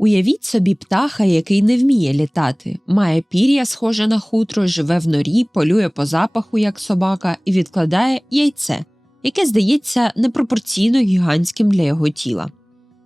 Уявіть собі птаха, який не вміє літати, має пір'я, схоже на хутро, живе в норі, полює по запаху, як собака, і відкладає яйце, яке здається непропорційно гігантським для його тіла.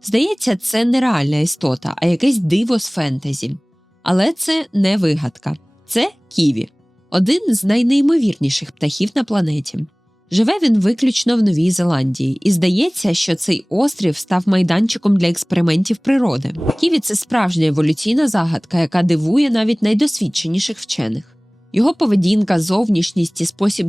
Здається, це не реальна істота, а якесь диво з фентезі. Але це не вигадка, це ківі, один з найнеймовірніших птахів на планеті. Живе він виключно в Новій Зеландії, і здається, що цей острів став майданчиком для експериментів природи. Ківі це справжня еволюційна загадка, яка дивує навіть найдосвідченіших вчених. Його поведінка, зовнішність і спосіб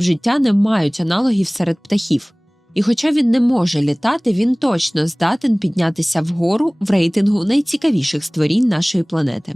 життя не мають аналогів серед птахів. І хоча він не може літати, він точно здатен піднятися вгору в рейтингу найцікавіших створінь нашої планети.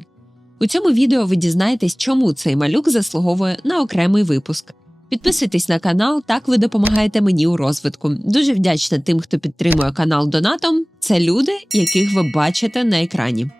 У цьому відео ви дізнаєтесь, чому цей малюк заслуговує на окремий випуск. Підписуйтесь на канал, так ви допомагаєте мені у розвитку. Дуже вдячна тим, хто підтримує канал донатом. Це люди, яких ви бачите на екрані.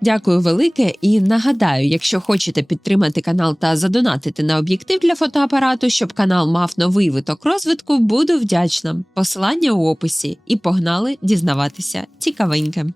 Дякую велике і нагадаю, якщо хочете підтримати канал та задонатити на об'єктив для фотоапарату, щоб канал мав новий виток розвитку, буду вдячна. Посилання у описі і погнали дізнаватися цікавеньке.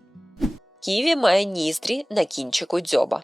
Ківі має ніздрі на кінчику дзьоба.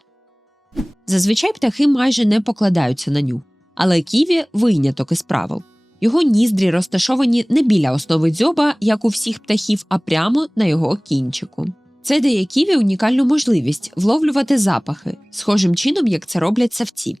Зазвичай птахи майже не покладаються на нюх, але ківі виняток із правил. Його ніздрі розташовані не біля основи дзьоба, як у всіх птахів, а прямо на його кінчику. Це дає ківі унікальну можливість вловлювати запахи, схожим чином, як це роблять савці.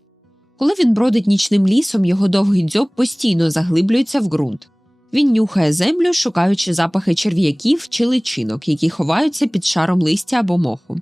Коли він бродить нічним лісом, його довгий дзьоб постійно заглиблюється в ґрунт. Він нюхає землю, шукаючи запахи черв'яків чи личинок, які ховаються під шаром листя або моху.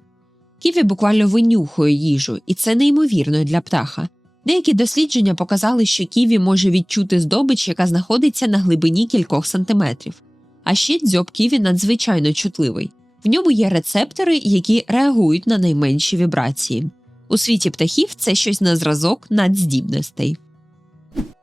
Ківі буквально винюхує їжу, і це неймовірно для птаха. Деякі дослідження показали, що ківі може відчути здобич, яка знаходиться на глибині кількох сантиметрів. А ще дзьоб ківі надзвичайно чутливий. В ньому є рецептори, які реагують на найменші вібрації. У світі птахів це щось на зразок надздібностей.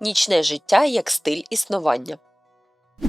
Нічне життя як стиль існування.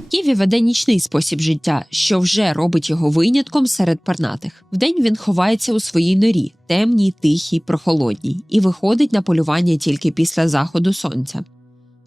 Ківі веде нічний спосіб життя, що вже робить його винятком серед пернатих. Вдень він ховається у своїй норі, темній, тихій, прохолодній, і виходить на полювання тільки після заходу сонця.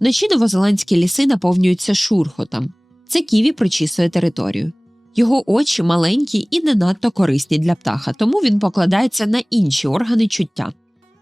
Вночі новозеландські ліси наповнюються шурхотом. Це ківі причісує територію. Його очі маленькі і не надто корисні для птаха, тому він покладається на інші органи чуття.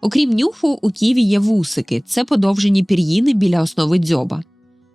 Окрім нюху, у ківі є вусики це подовжені пір'їни біля основи дзьоба.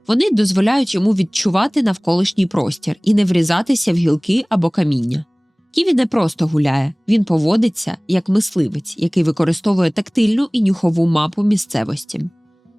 Вони дозволяють йому відчувати навколишній простір і не врізатися в гілки або каміння. Ківі не просто гуляє, він поводиться як мисливець, який використовує тактильну і нюхову мапу місцевості.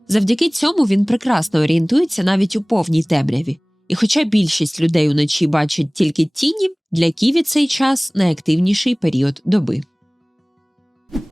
Завдяки цьому він прекрасно орієнтується навіть у повній темряві. І хоча більшість людей уночі бачать тільки тіні, для ківі цей час найактивніший період доби.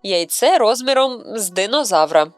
Яйце розміром з динозавра.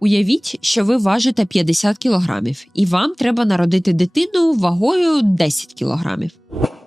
Уявіть, що ви важите 50 кілограмів, і вам треба народити дитину вагою 10 кілограмів.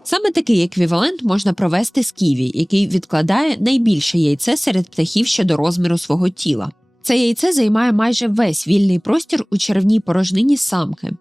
Саме такий еквівалент можна провести з ківі, який відкладає найбільше яйце серед птахів щодо розміру свого тіла. Це яйце займає майже весь вільний простір у червній порожнині самки.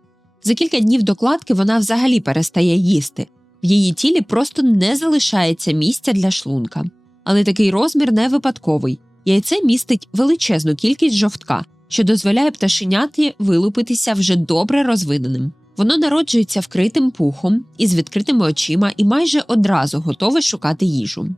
За кілька днів докладки вона взагалі перестає їсти, в її тілі просто не залишається місця для шлунка. Але такий розмір не випадковий. Яйце містить величезну кількість жовтка, що дозволяє пташеняті вилупитися вже добре розвиненим. Воно народжується вкритим пухом із відкритими очима і майже одразу готове шукати їжу.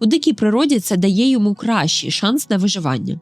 У дикій природі це дає йому кращий шанс на виживання.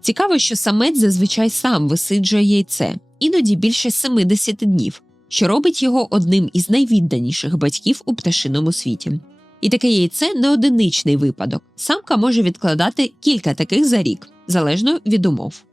Цікаво, що самець зазвичай сам висиджує яйце, іноді більше 70 днів, що робить його одним із найвідданіших батьків у пташиному світі. І таке яйце не одиничний випадок. Самка може відкладати кілька таких за рік, залежно від умов.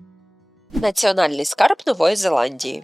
Національний скарб Нової Зеландії.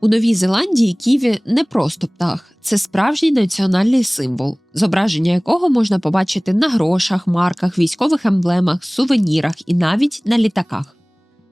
У Новій Зеландії ківі не просто птах, це справжній національний символ, зображення якого можна побачити на грошах, марках, військових емблемах, сувенірах і навіть на літаках.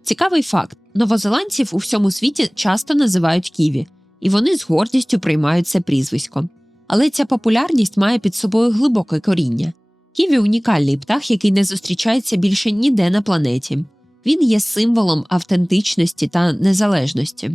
Цікавий факт: новозеландців у всьому світі часто називають ківі, і вони з гордістю приймають це прізвисько. Але ця популярність має під собою глибоке коріння. Ківі унікальний птах, який не зустрічається більше ніде на планеті. Він є символом автентичності та незалежності.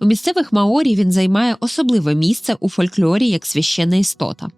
У місцевих маорі він займає особливе місце у фольклорі як священна істота.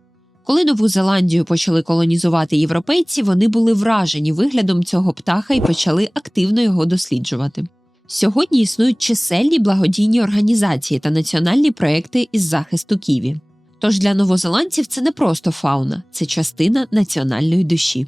Коли Нову Зеландію почали колонізувати європейці, вони були вражені виглядом цього птаха і почали активно його досліджувати. Сьогодні існують чисельні благодійні організації та національні проекти із захисту ківі. Тож для новозеландців це не просто фауна, це частина національної душі.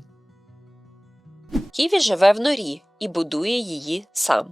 Ківі живе в норі і будує її сам.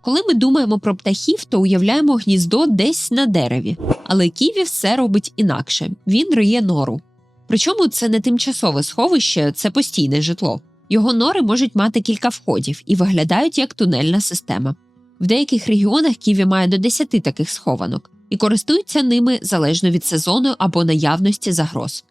Коли ми думаємо про птахів, то уявляємо гніздо десь на дереві, але Ківі все робить інакше він риє нору. Причому це не тимчасове сховище, це постійне житло. Його нори можуть мати кілька входів і виглядають як тунельна система. В деяких регіонах Ківі має до 10 таких схованок і користується ними залежно від сезону або наявності загроз.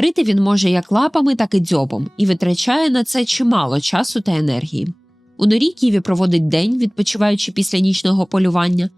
Рити він може як лапами, так і дзьобом, і витрачає на це чимало часу та енергії. У норі Ківі проводить день, відпочиваючи після нічного полювання.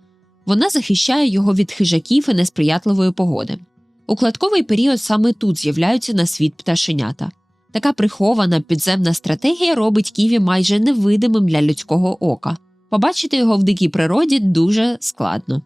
Вона захищає його від хижаків і несприятливої погоди. У кладковий період саме тут з'являються на світ пташенята. Така прихована підземна стратегія робить Ківі майже невидимим для людського ока. Побачити його в дикій природі дуже складно.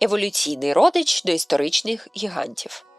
Еволюційний родич до історичних гігантів.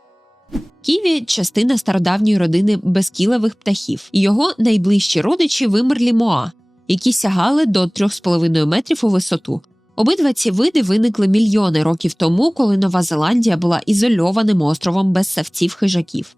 Ківі частина стародавньої родини безкілевих птахів, і його найближчі родичі вимерлі моа, які сягали до 3,5 метрів у висоту. Обидва ці види виникли мільйони років тому, коли Нова Зеландія була ізольованим островом без савців хижаків.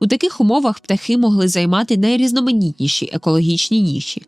У таких умовах птахи могли займати найрізноманітніші екологічні ніші.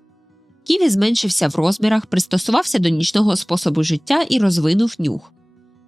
Ківі зменшився в розмірах, пристосувався до нічного способу життя і розвинув нюх.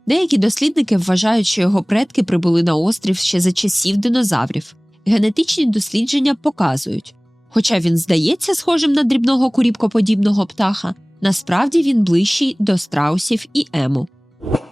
Деякі дослідники вважають, що його предки прибули на острів ще за часів динозаврів. Генетичні дослідження показують, хоча він здається схожим на дрібного куріпкоподібного птаха, насправді він ближчий до страусів і ему.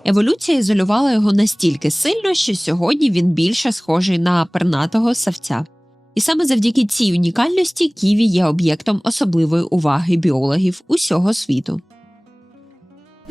Еволюція ізолювала його настільки сильно, що сьогодні він більше схожий на пернатого савця. І саме завдяки цій унікальності Ківі є об'єктом особливої уваги біологів усього світу.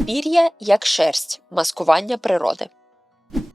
Пір'я як шерсть маскування природи.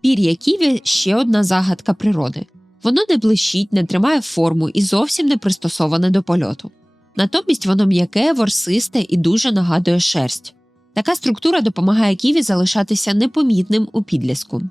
Пір'я ківі ще одна загадка природи. Воно не блищить, не тримає форму і зовсім не пристосоване до польоту. Натомість воно м'яке, ворсисте і дуже нагадує шерсть. Така структура допомагає ківі залишатися непомітним у підліску.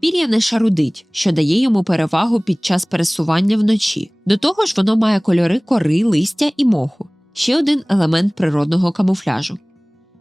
Пір'я не шарудить, що дає йому перевагу під час пересування вночі. До того ж, воно має кольори кори, листя і моху ще один елемент природного камуфляжу.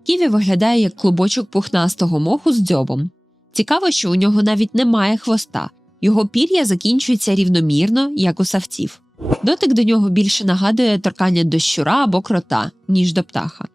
Ківі виглядає як клубочок пухнастого моху з дзьобом. Цікаво, що у нього навіть немає хвоста, його пір'я закінчується рівномірно, як у савців. Дотик до нього більше нагадує торкання до щура або крота, ніж до птаха.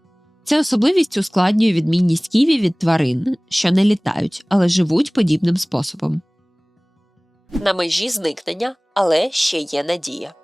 Ця особливість ускладнює відмінність ківі від тварин, що не літають, але живуть подібним способом. На межі зникнення, але ще є надія.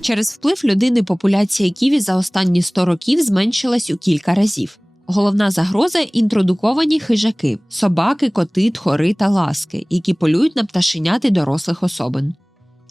Через вплив людини популяція ківі за останні 100 років зменшилась у кілька разів. Головна загроза інтродуковані хижаки, собаки, коти, тхори та ласки, які полюють на пташеняти дорослих особин.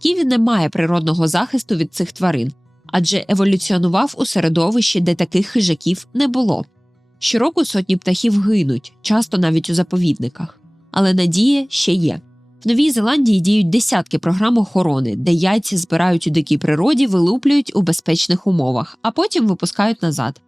Ківі не має природного захисту від цих тварин, адже еволюціонував у середовищі, де таких хижаків не було. Щороку сотні птахів гинуть, часто навіть у заповідниках. Але надія ще є. В Новій Зеландії діють десятки програм охорони, де яйця збирають у дикій природі, вилуплюють у безпечних умовах, а потім випускають назад.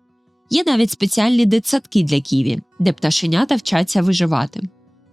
Є навіть спеціальні дитсадки для ківі, де пташенята вчаться виживати.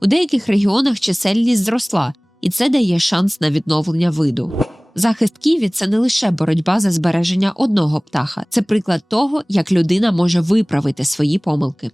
У деяких регіонах чисельність зросла, і це дає шанс на відновлення виду. Захист ківі це не лише боротьба за збереження одного птаха, це приклад того, як людина може виправити свої помилки.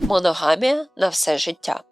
Моногамія на все життя.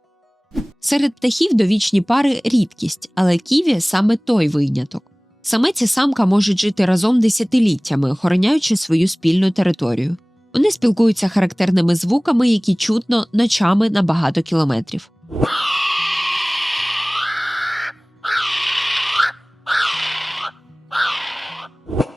Серед птахів довічні пари рідкість, але ківі саме той виняток. Самець і самка можуть жити разом десятиліттями, охороняючи свою спільну територію. Вони спілкуються характерними звуками, які чутно ночами на багато кілометрів.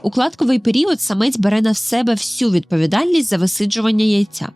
У кладковий період самець бере на себе всю відповідальність за висиджування яйця.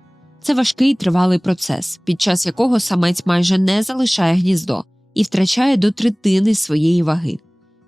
Це важкий тривалий процес, під час якого самець майже не залишає гніздо і втрачає до третини своєї ваги.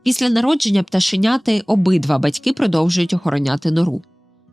Після народження пташеняти обидва батьки продовжують охороняти нору.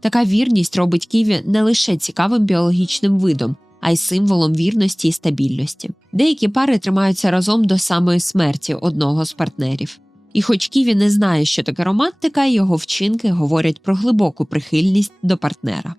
Така вірність робить ківі не лише цікавим біологічним видом, а й символом вірності і стабільності. Деякі пари тримаються разом до самої смерті одного з партнерів. І хоч Ківі не знає, що таке романтика, його вчинки говорять про глибоку прихильність до партнера.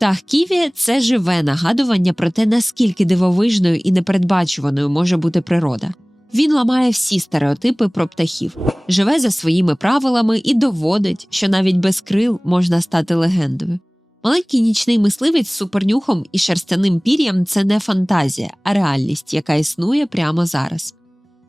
Птах Ківі це живе нагадування про те, наскільки дивовижною і непередбачуваною може бути природа. Він ламає всі стереотипи про птахів, живе за своїми правилами і доводить, що навіть без крил можна стати легендою. Маленький нічний мисливець з супернюхом і шерстяним пір'ям це не фантазія, а реальність, яка існує прямо зараз.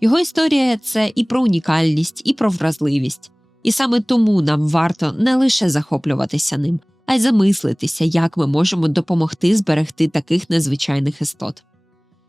Його історія це і про унікальність, і про вразливість. І саме тому нам варто не лише захоплюватися ним, а й замислитися, як ми можемо допомогти зберегти таких незвичайних істот.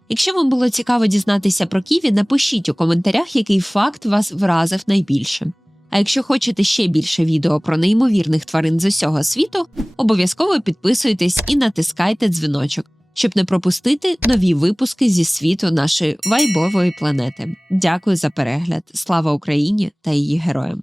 Якщо вам було цікаво дізнатися про Ківі, напишіть у коментарях, який факт вас вразив найбільше. А якщо хочете ще більше відео про неймовірних тварин з усього світу, обов'язково підписуйтесь і натискайте дзвіночок, щоб не пропустити нові випуски зі світу нашої вайбової планети. Дякую за перегляд! Слава Україні та її героям!